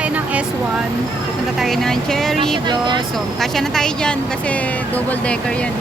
tayo ng S1. Pupunta tayo ng Cherry Blossom. Kasya na tayo dyan kasi double decker yan.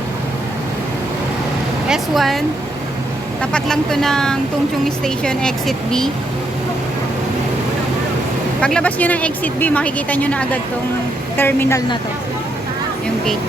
S1. Tapat lang to ng Tungchung Station Exit B. Paglabas nyo ng Exit B, makikita nyo na agad tong terminal na to. Yung gate.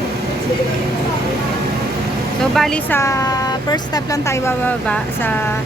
So, bali sa first step lang tayo bababa sa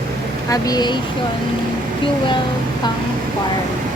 aviation fuel tank park.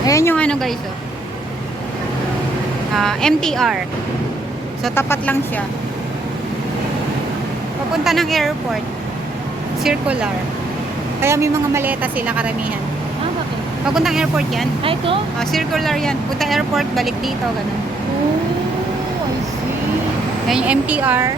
Ayan yung ano guys, oh. Ah, MTR. So, tapat lang siya. Papunta ng airport. Circular. Kaya may mga maleta sila karamihan. Ah, bakit? Papuntang airport yan. Ah, ito? Ah, circular yan. Punta airport, balik dito, ganun. Oh, I see. Yan yung MTR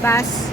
bus.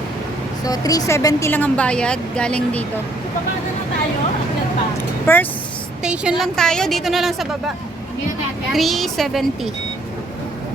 So, 370 lang ang bayad galing dito. So, pamana na tayo? Akyat pa? First station lang tayo. Dito na lang sa baba. Hindi na tayo 370.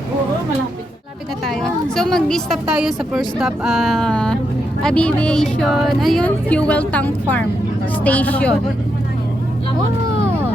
Oo, malapit. Malapit na tayo. So, mag-stop tayo sa first stop. ah aviation. Ayun, fuel tank farm station. Oh,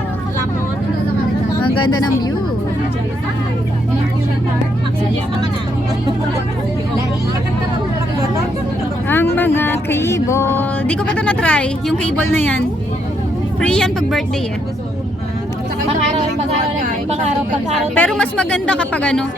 ang ganda ng view. Ang mga cable. Di ko pa ito na-try. Yung cable na yan. Free yan pag birthday eh. Pag-araw lang. Pag-araw, pag-araw. Pero mas maganda kapag ano.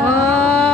Oh.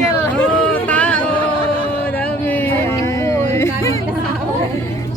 Oh, tao. Dami.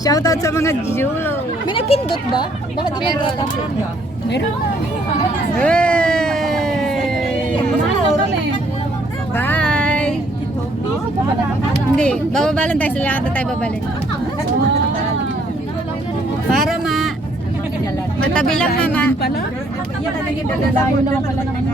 Shoutout sa mga Julo. May nagkindot ba? Bakit di ba Meron. Hey! Bye! Hindi, bababa lang tayo na tayo babalik. Matabi lang mama. Layo naman pala ng ano.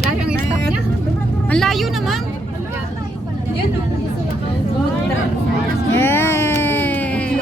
Layo ang stop niya. Ang layo naman. Yay!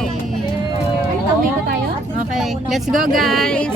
Dito tayo? Okay, let's go guys.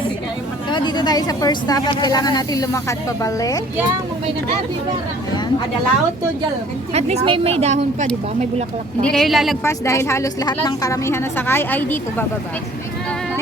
So, dito tayo sa first stop at kailangan natin lumakad pabalik. Yang, may nakabi ba? Ayan. Ada laut to, Jal. At least may may dahon pa, di ba? May bulaklak pa. Hindi kayo lalagpas dahil halos lahat ng karamihan na sakay ay dito bababa.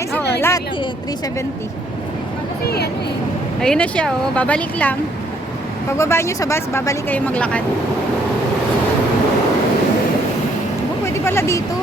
Oo, lahat eh, 370. Kasi ano eh. Ayun na siya, oh, babalik lang. Pagbaba nyo sa bus, babalik kayo maglakad. Oh, pwede pala dito.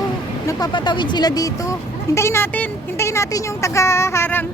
Nagpapatawid sila dito. Hintayin natin. Hintayin natin yung taga-harang.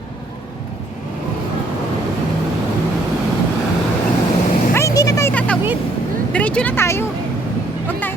Ay, hindi na tayo tatawid. Diretso na tayo. Wag na.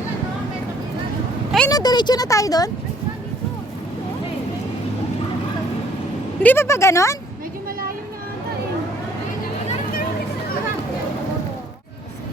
Ay, no, diretso na tayo doon. Hindi ba ba ganon? Medyo malayo na ata eh.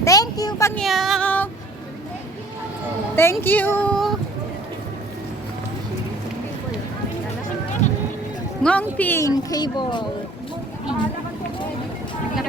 Thank you, Pangyaw. Thank you. Ngongping cable. Pa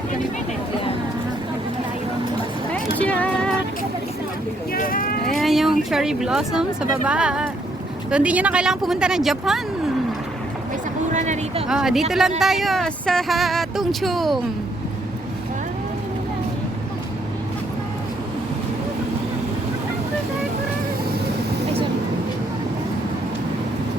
Ayan yung cherry blossom sa baba. So, hindi nyo na kailangan pumunta ng Japan. Sakura na rito. Ah, dito lang tayo sa ha, Tungchung.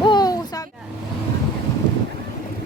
Oo, sabi.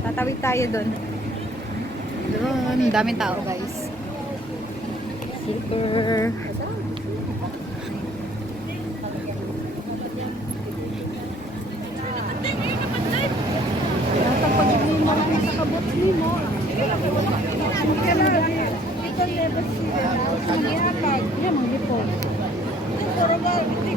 Tatawid tayo doon. Doon, daming tao guys. Super. Dapat pag hindi mo lang sa kabot mo. Ito level sila. Magyapag. Yan, mga lipon. So, agree, di country Okay.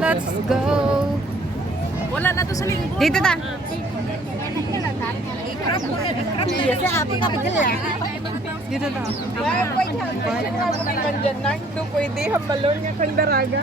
Let's go. Wala na to sa linggo. Dito ta. Iya, sa apo na bigla. Dito ta. Ito pwede, hambalon nga kang daraga.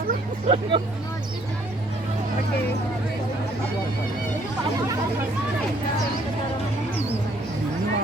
okay.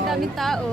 Daming tao.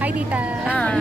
Hi, tita. Hi.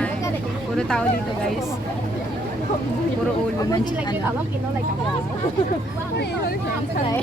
Puro tao dito, guys. Puro ulo ng ano.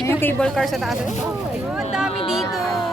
Yung cable car sa taas. Ang dami dito.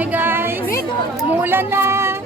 Hi guys! Umulan na!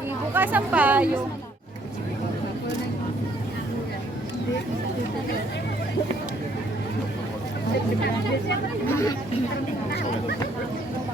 Bukas ang payo.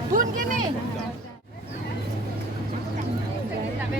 Bun kini!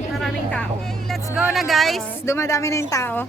Maraming tao. Okay, let's go na guys. Dumadami na yung tao.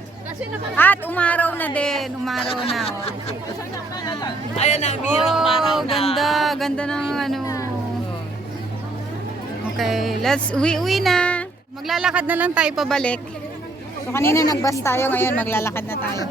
At umaraw na din. Umaraw na. Oh. Ayan na, Oh, ganda. Ganda ng ano. Okay, let's uwi uwi na. Maglalakad na lang tayo pabalik. So kanina nagbas tayo, ngayon maglalakad na tayo.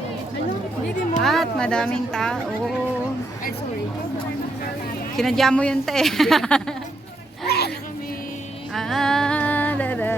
At madaming tao. Kinadya mo yun, te. ah, da, da.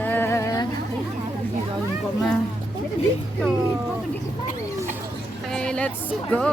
Okay, let's go.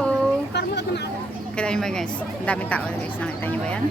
Kita nyo ba guys? Ang daming tao guys. Nakita nyo ba yan?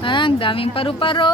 Ah, ang daming paru-paro.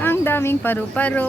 Ang daming paru-paro.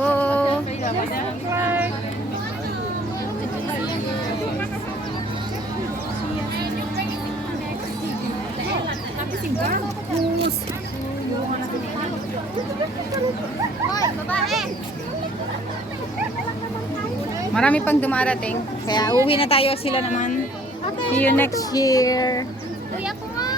Marami pang dumarating. Kaya uwi na tayo sila naman. See you next year. Kuya ko nga!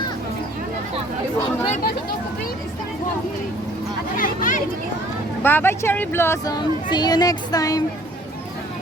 Bye-bye Cherry Blossom. See you next time.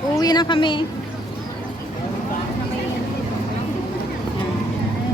Uwi na kami.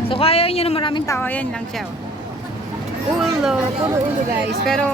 So kaya nyo na maraming tao. Ayan lang siya. oh. Ulo. Puro ulo guys. Pero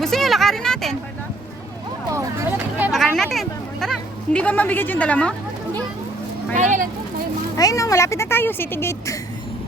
gusto nyo lakarin natin. Opo. Malapit kayo. Lakarin natin. Tara. Hindi ba mabigat yung dala mo? Hindi. Kaya lang. Ayun no, malapit na tayo. City Gate.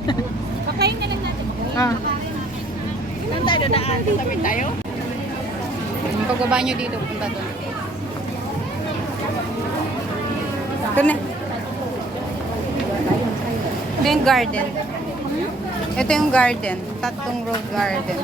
Pakain na lang natin. ah. Saan tayo daan? Tatawid tayo? Yung pagbaba nyo dito, punta doon. Ito na. Ito yung garden. Ito yung garden. Tatlong road garden.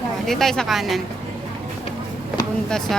Ah, dito tayo sa kanan. Punta sa...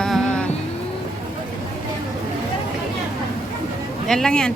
Yan lang yan.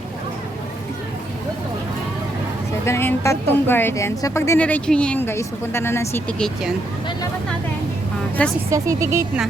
So, ito na yung tatlong garden. So, pag diniretso nyo yan guys, pupunta na ng city gate yan. Labas natin? Ah, sa, sa city gate na.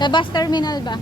Sa bus terminal ba?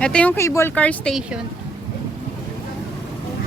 Ito yung cable car station.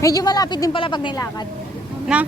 Medyo malapit din pala pag nilakad. Na?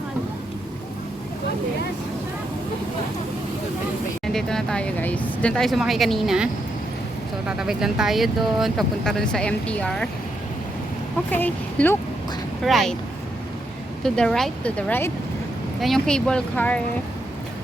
Nandito na tayo guys. Doon tayo sumakay kanina. So tatawid lang tayo doon. Papunta rin sa MTR. Okay. Look right. To the right, to the right. Yan yung cable car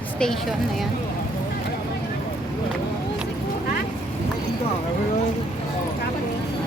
station na yan.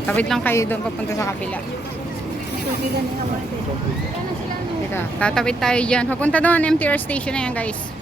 Tawid lang kayo doon papunta sa kabila. Dito, tatawid tayo dyan. Papunta doon, MTR station na yan guys.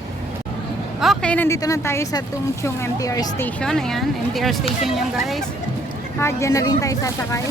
Okay, nandito na tayo sa Tungchung MTR station. Ayan, MTR station yan guys. Ha, dyan na rin tayo sasakay.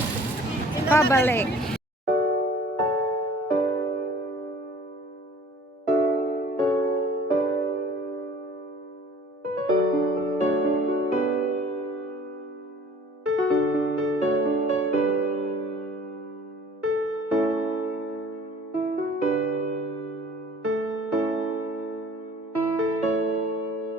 Pabalik.